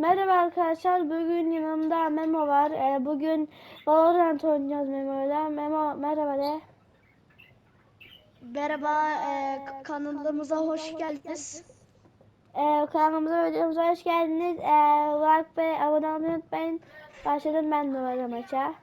Merhaba arkadaşlar. Bugün yanımda Memo var. Ee, bugün Valorant oynayacağız Memo'yla. Memo merhaba de. Merhaba, e, kanalımıza hoş geldiniz. Ee, kanalımıza videomuza hoş geldiniz. Ee, like ve abone olmayı unutmayın. Başladım ben de var maça.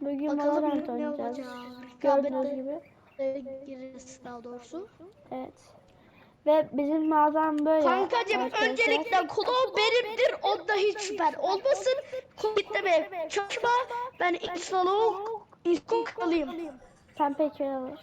Bugün Bakalım Valorant oynayacağız. Gördüğünüz gibi. gireriz daha doğrusu. Evet. Ve bizim mağazam böyle. Kankacım arkadaşlar. öncelikle kulağım benimdir. Onda hiç şüphen olmasın. Kulüpte çalışma. Ben İslam'ın İslam kralıyım. Sen peki olur.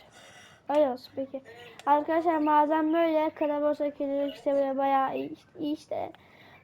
Öyle olsun peki. Arkadaşlar mağazam böyle. Karaborsa kedilik işte böyle bayağı iyi, iyi işte.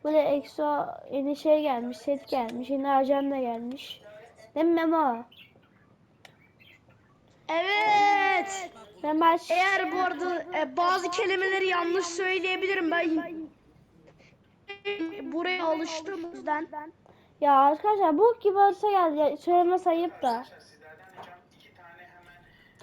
Böyle EXO yeni şey gelmiş, set gelmiş, yeni ajan da gelmiş. Değil mi Memo? Evet. Ben baş... Eğer bu arada e, bazı kelimeleri yanlış söyleyebilirim ben. Buraya alıştığım yüzden. Ya arkadaşlar bu gibi olsa geldi. Ya, söylemesi ayıp da.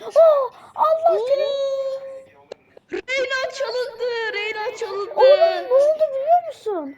Oh, Allah seni. Reyna çalındı. Reyna çalındı. Oğlum ne oldu biliyor musun?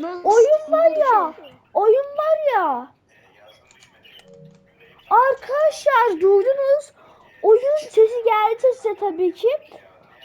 Nasıl? Oyun var ya. Oyun var ya. Arkadaşlar duydunuz. Oyun sesi geldi size tabii ki.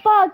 Bak.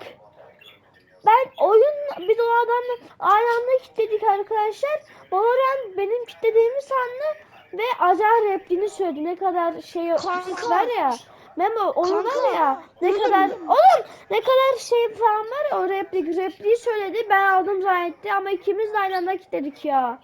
Ben oyun bir de o adamla aynı anda kilitledik arkadaşlar. Valorant benim kilitlediğimi sandı ve acar repliğini söyledi. Ne kadar şey Kanka. var ya. Memo onu Kanka. var ya ne kadar oğlum ne kadar şey falan var ya o replik repliği söyledi ben aldım zannetti ama ikimiz de aynı anda kilitledik ya.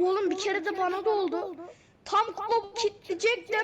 Oğlum bir kere de bana da oldu. Tam kilitleyecektim.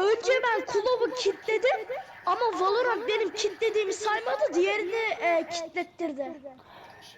Önce ben kulübü kilitledim ama Valorant benim kilitlediğimi saymadı diğerini e, kilitlettirdi.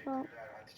Tamam.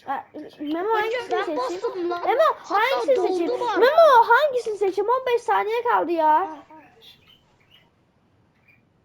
Ha, Memo hangisini ben seçeyim? bastım lan. Memo Hatta hangisini doldu seçeyim? var. Memo hangisini seçeyim? 15 saniye kaldı ya.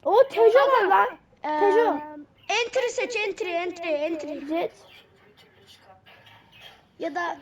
O Tejo var lan. Ee, Tejo. Entry seç entry entry entry. Jet. Ya da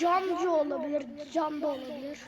camcı olabilir, cam da olabilir.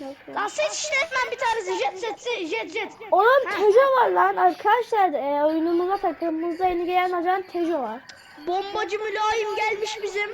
Yok ya. Lan seç işte hemen bir tanesi jet seç jet jet. Oğlum Tejo var lan arkadaşlar. E, oyunumuza takımımıza yeni gelen ajan Tejo var. Bombacı mülayim gelmiş bizim.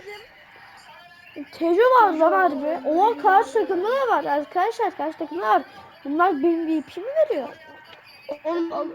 Tejo var lan harbi. Oha karşı takımda da var arkadaşlar. Karşı takımda var. Bunlar benim VP mi veriyor? Oğlum, al-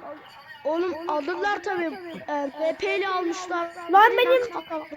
oğlum alırlar tabii. Ee, VP'li almışlar. Lan benim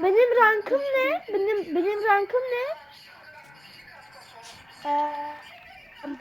benim rankım ne? Benim benim rankım ne? Ee,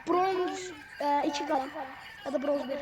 bronz 2 kalan. Ya da bronz 1.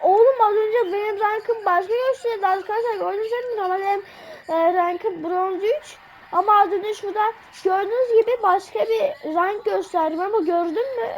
Oğlum az önce benim rankım başka gösteriyordu arkadaşlar gördünüz mü? Normalde benim e, rankım bronz 3 ama az önce şurada gördüğünüz gibi başka bir rank gösterdim ama gördün mü?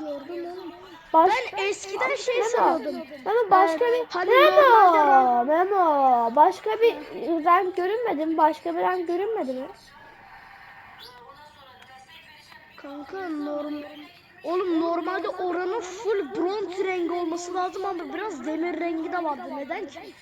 Gördüm oğlum. Baş... Ben eskiden şey Memo, sanıyordum. Memo başka Ee, bir hani Memo, Memo başka bir rank görünmedi mi? Başka bir rank görünmedi mi? Kanka norm Oğlum normalde oranın full bronz rengi olması lazım ama biraz demir rengi de vardı. Neden ki?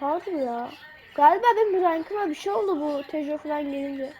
Harbi ya. Galiba benim rankıma bir şey oldu bu Tejo falan gelince.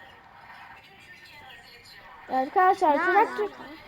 Arkadaşlar alaka?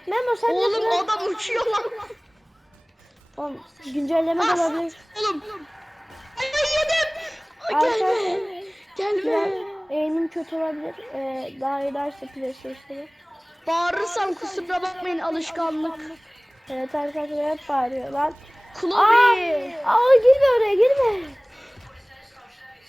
Memo sen de Oğlum Fırat- adam uçuyor lan. Oğlum, güncelleme de As- olabilir. Oğlum. Ay yedim. Gelme. Arkadaşlar Gelme. biraz eğimim kötü olabilir. Ee, daha iyi derse PlayStation'ı. Bağırırsam kusura bakmayın alışkanlık. Evet arkadaşlar hep bağırıyorlar. Aa, Klobi. aa girme oraya girme.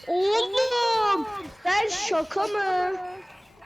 Oğlum. Ben şaka mı?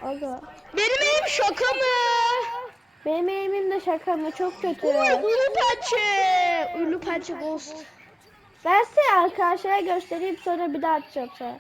Aga. Benim elim şaka mı? Benim eğimim de şaka mı? Çok kötü. Uy, ulu pençe. Ulu pençe ghost. Ben size arkadaşlara göstereyim sonra bir daha atacağım sana.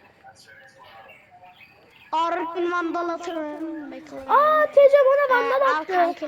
Arın vandal atarım. Aa Tejo bana Ee, vandal al attı. kanka.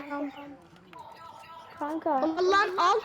Kanka. Al lan al.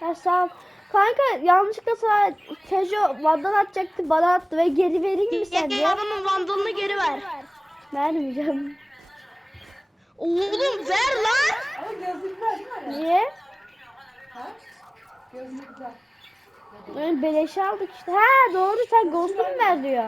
Ya sağ ol. Kanka yanlışlıkla sana Tejo vandal atacaktı bana attı ve geri vereyim mi sence? Geri adamın vandalını geri ver. Vermeyeceğim. Oğlum ver lan. Niye? Böyle beleşe aldık işte. Ha doğru sen Ghost'u mu ver diyor.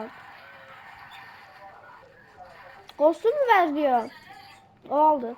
Ghost'u mu ver diyor. O aldı.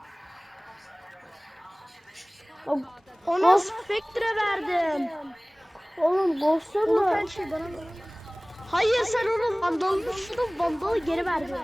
O Ona Spectre verdim. Oğlum Ghost'a Onu mı? pençeyi bana ver. Hayır sen onun vandalını şunu vandalı geri verdin.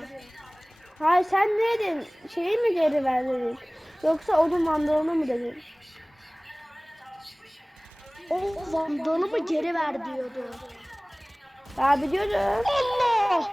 Hayır sen ne dedin? Şeyi mi geri ver dedin? Yoksa onun mandalını mı dedin? O vandalımı geri ver diyordu. Ya biliyorum. Allah!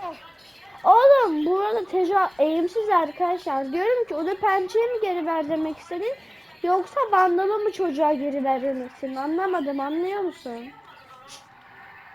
Oğlum burada teca eğimsiz arkadaşlar. Diyorum ki o da pençeyi mi geri ver demek istedin? Yoksa vandalı mı çocuğa geri ver demek istedin? Anlamadım anlıyor musun?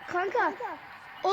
Kanka o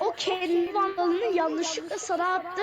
o kendi vandalını yanlışlıkla sana attı.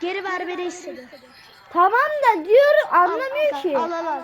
Geri vermeni istedi. Tamam da diyorum anlamıyor ki. Al al al.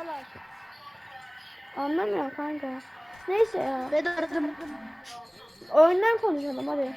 Anlamıyor kanka. Neyse ya. Ben aradım. Oyundan konuşalım hadi.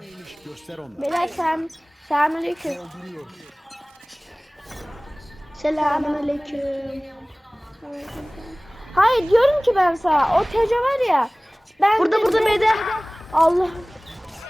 Neymiş göster onlara. Beyler sen selamünaleyküm. Selamünaleyküm. Hayır diyorum ki ben sana o teca var ya. Ben Burada de- burada B'de. Allah.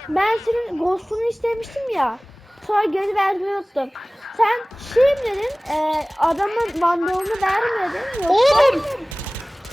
Ben senin ghost'unu istemiştim ya. Sonra geri vermeyi unuttum. Sen şimdi dedin e, adamın bandolunu vermedin. Yoksa... Oğlum!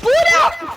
Bu ne?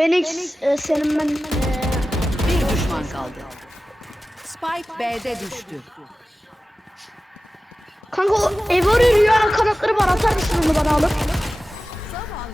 Phoenix, e, senin ben e, Bir düşman kaldı. Spike B'de düştü. kanka o ev arıyor rüya kanatları var atar mısın onu bana alıp?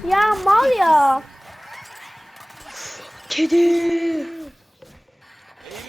Ya mal ya. Kedi.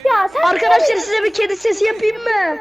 Ya sen Arkadaşlar size bir kedi sesi yapayım mı?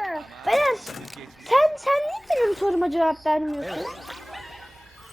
Beyler sen sen niye benim soruma cevap vermiyorsun?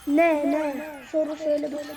Ne ne? Soru söyle bana.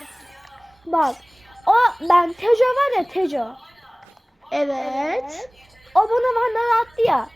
Bak o ben Tejo var ya Tejo. Evet. O bana vandal attı ya.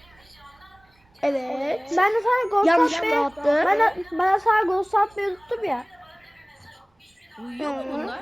Evet. Ben de sana ghost Yanlışlıkla atmayı, attı. ben de, ben de sana ghost atmayı unuttum ya. Uyuyor mu bunlar?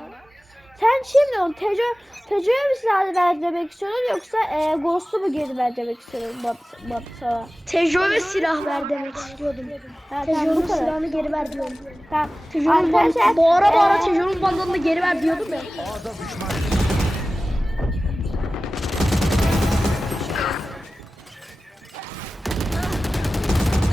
Sen şimdi onu Tejo, Tejo'ya mı silah ver demek istiyorsun yoksa e, Ghost'u mu geri ver demek istiyorsun Bat, Bat sana? Tejo ve silah ver demek istiyordum. Tejo'nun silahını geri ver diyorum. Tamam. Tejo'nun Arkadaşlar, ban- bağıra bağıra Tejo'nun bandalını geri ver diyordum ya. A'da düşman.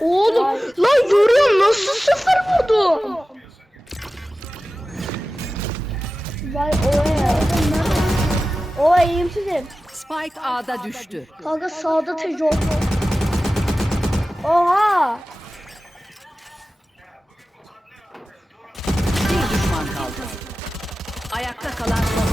Oğlum lan görüyorum nasıl sıfır vurdu? Vay oya. O eğimsizim. Spike A'da düştü. Kanka sağda Tejo. Oha. Bir düşman kaldı. Ayakta kalan son.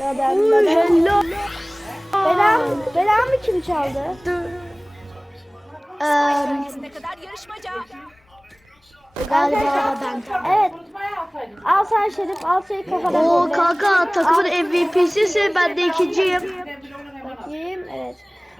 Beden, Uy, beden. hello. Belam, belamı kim çaldı? Eee, Ne kadar yarışmaca. galiba ben. Evet. Al sen Şerif, al seni kafadan. Oo kanka takımın MVP'si ise ben de ikinciyim. Bakayım, evet.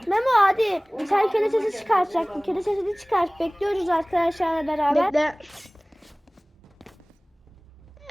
Memo hadi sen kedi sesi çıkartacaktın. Kedi sesini çıkart. Bekliyoruz arkadaşlarla beraber. Bekle.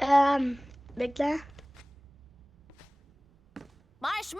Eee, bekle. Marş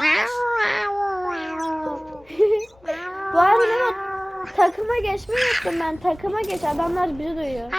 Bu arada Memo takıma geçmeyi unuttum ben. Takıma geç. Adamlar bizi duyuyor.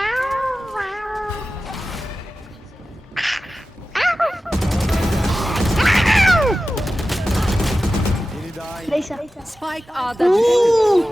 Neyse. Spike A'da. Oo.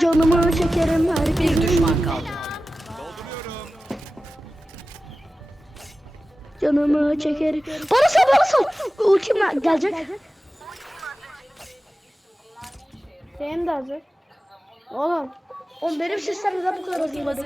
Canımı çekerim her Bir gün. düşman kaldı. Canımı çekerim. Bana sal bana sal. Ultim gelecek. Benim de hazır. Oğlum. Oğlum benim sistem neden bu kadar hazırladık?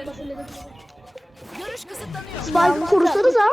Görüş kısıtlanıyor. Spike korusanız ha.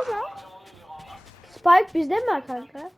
Spike bizde mi kanka?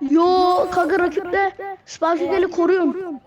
Yo kanka rakipte Spike'ı geli koruyorum.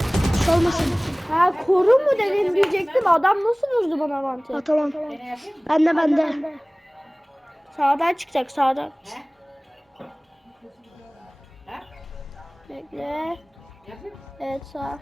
Salmasın. Ha koru mu dedim diyecektim. Adam nasıl vurdu bana avantajı? Ha tamam. Bende bende. Sağdan çıkacak sağdan. Bekle. Evet sağ.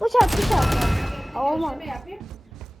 Bıçak bıçak. Olmaz.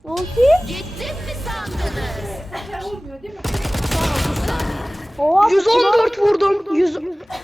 Ulti. Gittim mi sandınız? Oha. 114 vurdum. 100,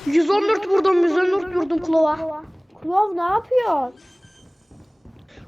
114 vurdum. 114 vurdum Klova. Klov ne yapıyor?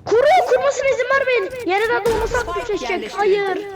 Kuruyor kurmasına izin vermeyin. Yeniden doğması seçecek. yerleştirildi. Hayır.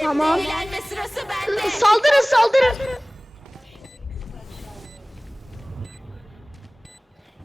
Tamam. Eğlenme sırası bende. Saldırın saldırın.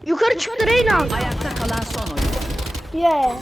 Yukarı çıktı Reyna. Ayakta kalan son oyun. Yeah.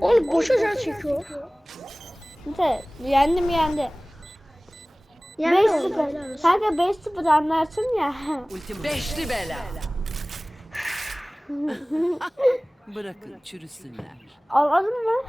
Oğlum boşa can çekiyor. Neyse yendim yendi. Yani 5-0. Kanka 5-0 anlarsın ya. Beşli bela. Bırakın çürüsünler. Anladın mı?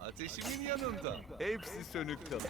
Ateşimin yanında. Hepsi sönük kalır.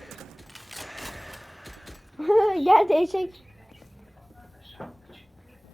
Gel değişik.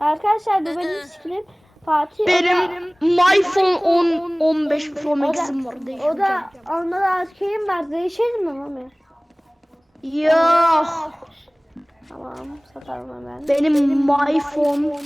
Arkadaşlar bu benim skrim. Fatih Benim my phone 10 15 Pro Max'im var. o da onda da askerim var. Değişir mi mami? Ya Tamam satalım hemen. benim my phone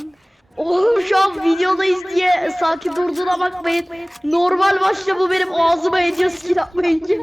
Oğlum şu an videodayız diye sakin durduğuna bakmayın. Normal başta bu benim ağzıma ediyor skill atmayınca.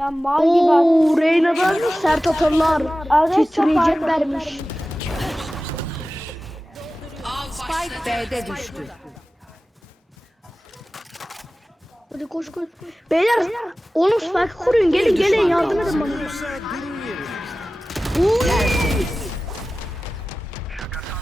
Ben mal gibi. Oo Reyna'dan sert atarlar. Titreyeceklermiş. Spike B'de düştü. Hadi koş koş. Beyler oğlum spike kurun gelin gelin yardım edin bana.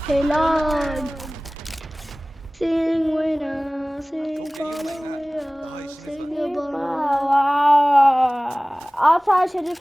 Helal. Sing with us, sing follow with us, sing. Ata Şerif.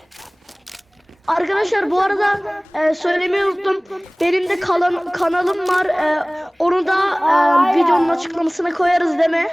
Arkadaşlar bu arada e, söylemeyi unuttum. Benim de kalan, kanalım var. E, onu da e, videonun açıklamasına koyarız mi?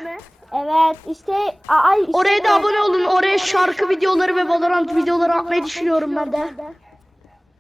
Evet işte ay işte Oraya da abone olun. Oraya şarkı videoları ve Valorant videoları atmayı düşünüyorum ben de.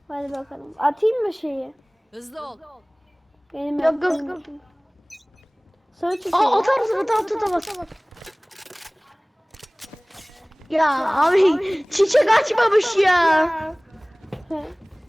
Hadi bakalım. Atayım mı şeyi? Hızlı ol. Benim Yok, yok, yok. Sarı çiçeği. Aa atarız at at at at. Ya abi çiçek açmamış ya.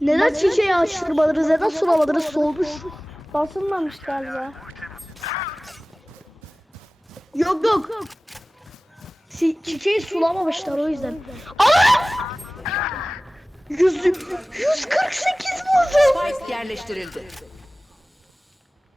Neden çiçeği açtırmadınız? Neden sulamadınız? Solmuş. Basılmamış galiba. Yok yok. Si- çiçeği sulamamışlar o yüzden. Aa! Yüz, 148 vurdum. Spike yerleştirildi.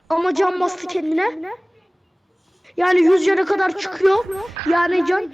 Ama can bastı kendine. Yani 100 cana kadar çıkıyor. Yani can.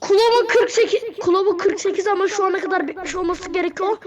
Kulobun 48, Kulobun 48 ama şu ana kadar bitmiş olması gerekiyor.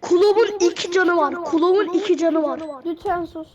Kulobun 2 canı var. Kulobun 2 canı var. Lütfen sus.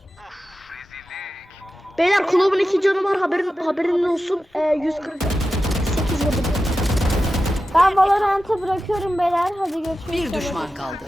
Beyler Kulobun 2 canı var. Haberin haberin olsun. Ee, 148 vurdum. Ben Valorant'ı bırakıyorum beyler. Hadi görüşürüz. Bir düşman kaldı.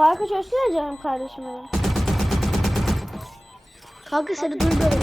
Farkı çözsene canım kardeşim benim. Kanka seni duymuyorum.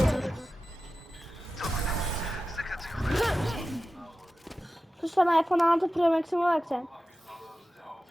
Sus sen iPhone 6 Pro Max'ime bak sen.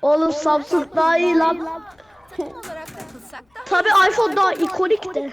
Oğlum Samsung daha iyi lan. olarak takılsak da. Tabi iPhone daha ikonik de.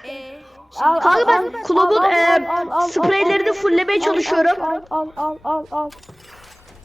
Al, Kanka ben kulübün e, spreylerini al, çalışıyorum. Al al al al al.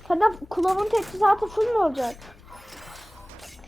Sende kulağın teçhizatı full mu olacak?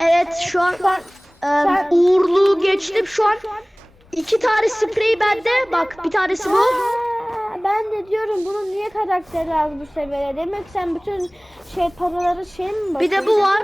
Evet şu an ben e, uğurluğu geçtim şu an. İki tane sprey bende. Bak bir tanesi bu. Ben de diyorum bunun niye karakteri az bu seviyede? Demek sen bütün şey paraları şey mi Bir de bu var.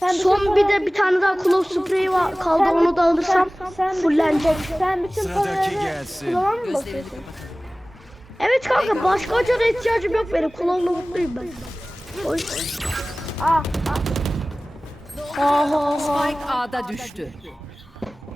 Sen Son bir de bir tane daha kulak spreyi var kaldı Sen- onu da alırsam sen- sen bütün- fullenecek. Sen bütün paraları gelsin. kulağına mı kapatalım. Evet kanka başka acına ihtiyacım yok benim kulağımla mutluyum ben. O yüzden. Ah, Ha ha ha. Spike A'da düştü.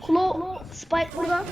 Kulağı Spike burada.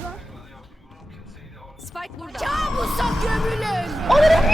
Spike burada. Kabusa gömülün. Alırım.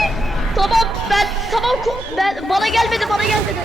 Tamam ben tamam ku- ben bana gelmedi bana gelmedi.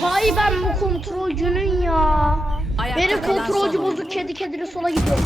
Hay ben bu kontrolcünün ya. Ayakta Benim kontrolcü bozuk kedi kedine sola gidiyor.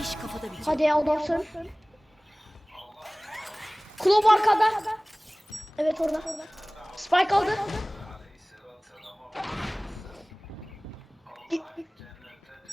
Diş kafada bir Hadi ya adamsın. Kulüp arkada. Evet orada. Spike aldı. Bir-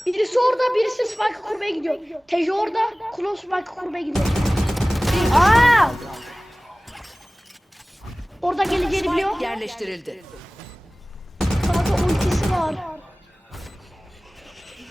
Birisi orada, birisi Spike kurmaya gidiyor. Tejo orada, Kulüp Spike kurmaya gidiyor. Aa! Orada geleceğini biliyor. Yerleştirildi. Kanka ultisi var.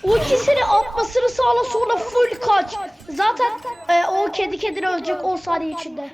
Ultisini atmasını sağla sonra full kaç. Zaten e, o kedi kedini ölecek 10 saniye içinde.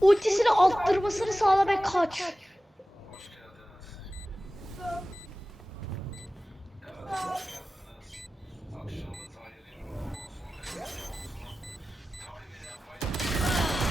Ultisini attırmasını sağla ve kaç.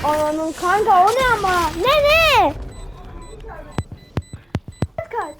Ananın kanka o ne ama? Ne ne? Kaç.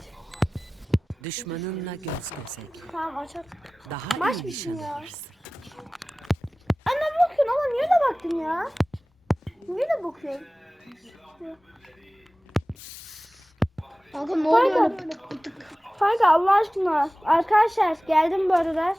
Düşmanınla göz göze. Tamam aç aç. Daha Maç iyi mısın ya? nişanlanırsın. Bakın ama niye de baktın ya? Niye de bakıyorsun? Kanka ne oluyor? Kanka. Allah aşkına. Arkadaşlar geldim bu arada.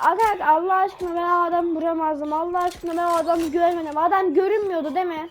Arkadaşlar Allah aşkına ben o adamı vuramazdım. Allah aşkına ben o adamı görmedim. Adam görünmüyordu değil mi?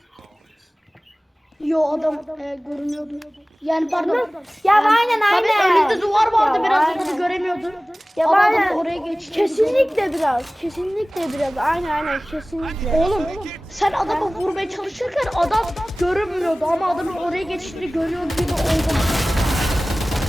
Yo adam e, görünüyordu. Yani pardon. Ya aynen Tabii aynen. önünde duvar vardı Ya biraz aynen. orada göremiyordu. Ya Ama aynen. adam oraya geçti. Kesinlikle biraz. Kesinlikle biraz. Aynen aynen kesinlikle. Oğlum sen adamı vurmaya çalışırken adam görünmüyordu ama adamın oraya geçtiğini görüyor gibi oldu.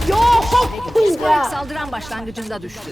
Yo hop. Spike saldıran başlangıcında düştü.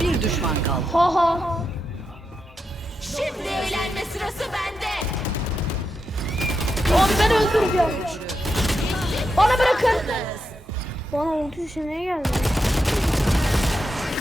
Bir düşman kaldı. Ha ha. Şimdi eğlenme sırası bende. Abi ben öldüreceğim. Bana bırakın. Bana ulti düşürmeye geldi.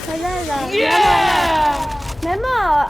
Helal lan. Yeah. Memo.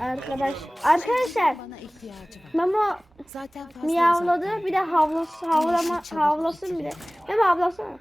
Arkadaş. Arkadaşlar. Bana ihtiyacı var. Memo Zaten fazla miyavladı. Bir de havlası, havlama, havlasın bir de. Memo havlasana.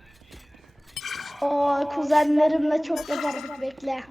Oo kuzenlerimle çok yapardık bekle.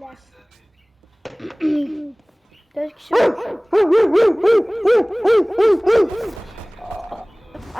Dört kişi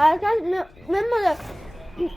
var. Arkadaş Me- Memo da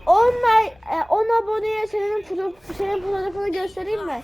10 like, e, 10 aboneye senin foto, senin fotoğrafını göstereyim mi?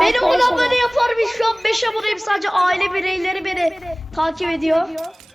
Beni 10 Arkadaşlar- abone yapar mı? Şu an 5 aboneyim sadece aile bireyleri beni takip ediyor.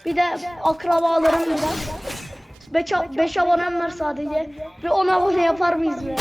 Bir de akrabalarım biraz. 5 abonem var sadece. Bir 10 abone yapar mıyız be?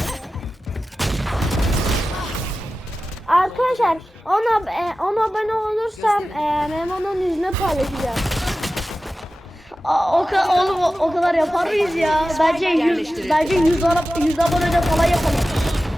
Arkadaşlar 10 ab e, 10 abone olursam e, Memo'nun yüzüne paylaşacağım. Aa, o, ka- oğlum o, o kadar yapar mıyız ya? Bence 100 bence 100 ara- 100 abone de falan yapalım.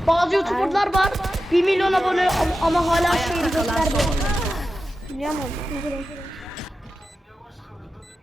Bazı YouTuber'lar var 1 milyon abone ama, ama hala şeyini göstermiyor. Musun?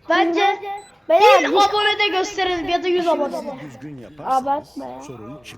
Bence Beyler 1000 abone de gösterelim ya da 100 abone abartma ya.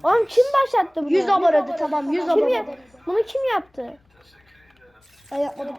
Oğlum kim başlattı bunu? 100 abone de tamam 100 Kim abone. Bunu kim yaptı? Ben yapmadım.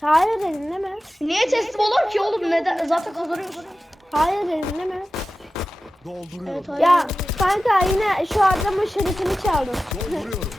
Hayır dedin değil mi? Niye teslim olur ki oğlum? Neden? Zaten kazanıyorsun. Hayır dedin değil mi? Dolduruyorum. Evet, hayır. Ya kanka yine şu adamın şerefini çaldın. Dolduruyorum.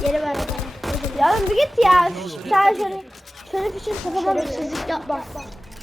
Geri ver bana. ya bir git ya. Sen şeref, şeref için kafama Şerefsizlik yapma.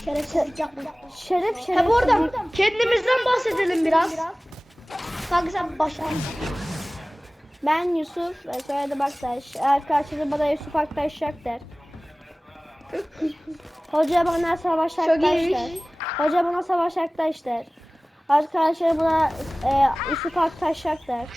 Şerefsizlik yapma. Şeref şeref. Ha bu arada kendimizden bahsedelim biraz. Kanka sen başla. Ben Yusuf ve soyadı Aktaş. Arkadaşları bana Yusuf Aktaşak der. Hoca bana Savaş der. Hoca bana Savaş Aktaş der. Arkadaşları buna e, Aktaşak der.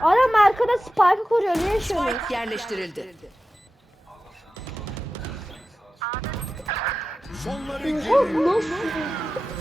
Adam arkada Spike'ı koruyor. Ne yaşıyorsunuz? Spike yerleştirildi. Sonları geliyor. Nasıl?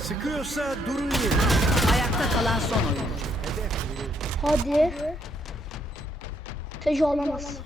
Sıkıyorsa durun yeri. Ayakta kalan son oyuncu. Hadi. Tejo alamaz.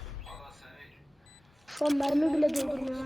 An mermi bile doldurmuyor.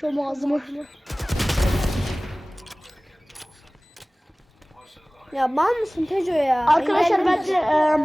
Şu mağazımı. Ya mal mısın Teco ya? Arkadaşlar bence e,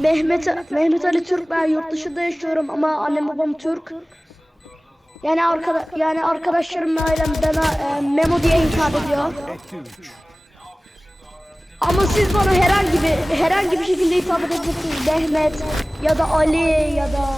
Mehmet Mehmet Ali Türk ben yurt dışında yaşıyorum ama annem babam Türk. Yani arkada yani arkadaşlarım ve ailem bana e, Memo diye hitap ediyor. Ama siz bana herhangi bir herhangi bir şekilde hitap edebilirsiniz. Mehmet ya da Ali ya da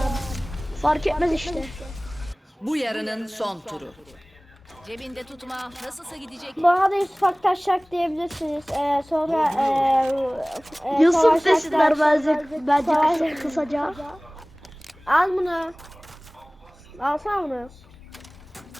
fark etmez işte. Bu yarının son turu. Cebinde tutma. Nasılsa gidecek. Bana da Yusuf Aktaşak diyebilirsiniz. Ee, sonra e, e, Yusuf desinler Aktaş- bence bence kısa, kısaca. Al bunu. Alsana bunu.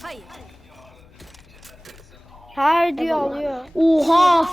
Hayır. Hayır diyor alıyor. Oha!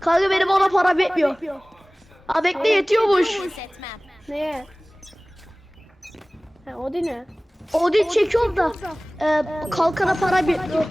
Kanka benim ona para bitmiyor. Ha bekle yetiyormuş. Neye? Ha, o değil ne? Odin çekiyor da e, kalkana para bitmiyor.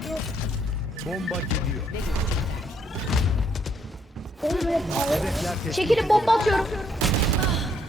Bomba gidiyor. Hedefler tespit. Çekilin bomba atıyorum.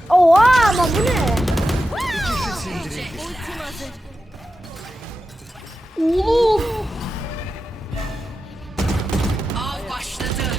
Oha ama bu ne? İkisi sindirildi. Oğlum. Av başladı.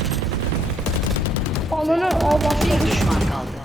Alanı al Bir düşman kaldı.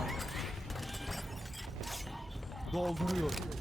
Dolduruyorum.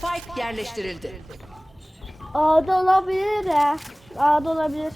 Spike yerleştirildi. A'da olabilir ya. A'da olabilir.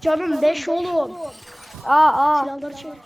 Canım deş oğlum. A A. Silahları çevir.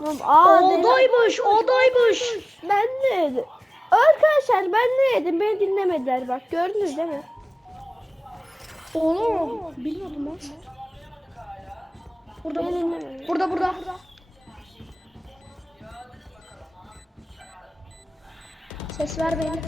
Oğlum, A. Odaymış, odaymış. Ben ne yedim? Arkadaşlar ben ne yedim? Beni dinlemediler bak. Gördünüz değil mi? Oğlum, bilmiyordum lan. Burada, dinlemediler. burada, burada. Ses ver beni.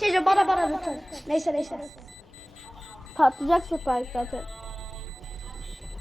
Şeyce bana bana lütfen. Neyse neyse. Patlayacak Spike zaten.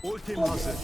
Ultim hazır.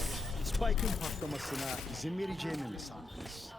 Spike'ın patlamasına izin vereceğimi mi sandınız?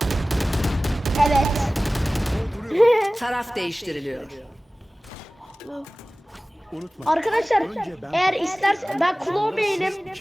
Evet. Taraf değiştiriliyor. Unutma. Arkadaşlar eğer istersen ben Claw Bey'im.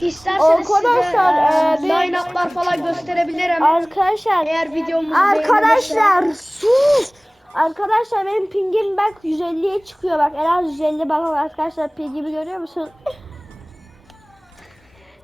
İsterseniz Arkadaşlar, size e, e, line-up'lar falan gösterebilirim. Arkadaşlar. Eğer videomu Arkadaşlar sus. Arkadaşlar benim pingim bak 150'ye çıkıyor bak. En az 150 bak arkadaşlar pingimi görüyor musun?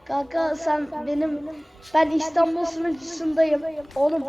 Kanka sen benim ben İstanbul sunucusundayım. Oğlum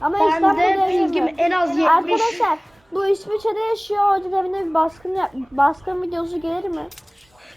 Ama ben İstanbul'da de yaşamıyorum. pingim en az 70. Arkadaşlar bu İsviçre'de yaşıyor. Hoca evine bir baskın yap baskın videosu gelir mi?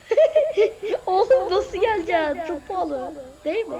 Oğlum nasıl geleceksin? Çok pahalı. Değil mi?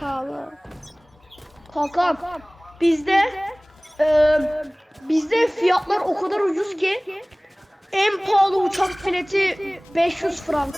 Pahalı. Kankam bizde e, bizde fiyatlar o kadar ucuz ki en pahalı uçak bileti 500 frank.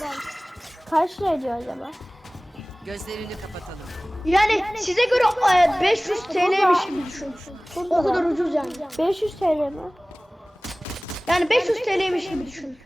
Kaç lira ediyor acaba? Gözlerini kapatalım. Yani size göre e, 500 TL'ymiş gibi düşün. O kadar ucuz yani. 500 TL mi? Yani 500 TL'ymiş gibi düşün.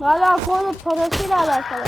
Hala konu parasıyla alakalı.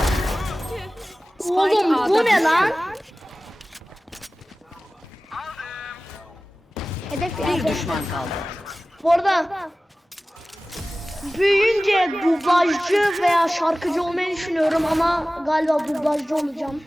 Oğlum bu ne lan? Hedef Bir düşman kaldı. Bu arada büyüyünce dublajcı veya şarkıcı olmayı düşünüyorum ama galiba dublajcı olacağım.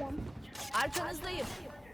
Arkanızdayım.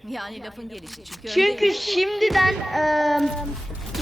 Yani lafın gelişi çünkü Çünkü öndeyim. şimdiden eee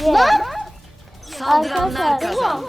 Yeah. Saldıranlar Arkadaşlar. kazandı.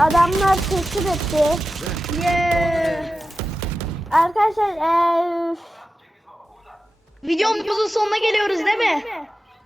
Adamlar teşhir etti. yeah. Arkadaşlar eee videomuzun sonuna geliyoruz değil mi?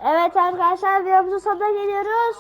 evet arkadaşlar videomuzun sonuna geliyoruz.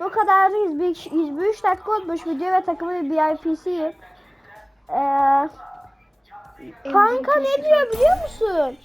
Bu kadar 103 103 dakika olmuş video ve takımın VIP'siyim. Eee kanka ne diyor biliyor musun?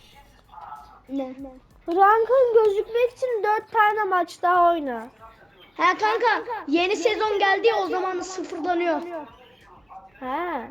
Ne? Rankın gözükmek için 4 tane maç daha oyna. Ha kanka yeni sezon geldi ya o zaman sıfırlanıyor. He.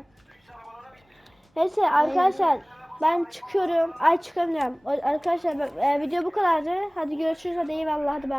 Neyse arkadaşlar ben çıkıyorum. Ay çıkamıyorum. Arkadaşlar ben- e, video bu kadardı. Hadi görüşürüz. Hadi eyvallah. Hadi ben.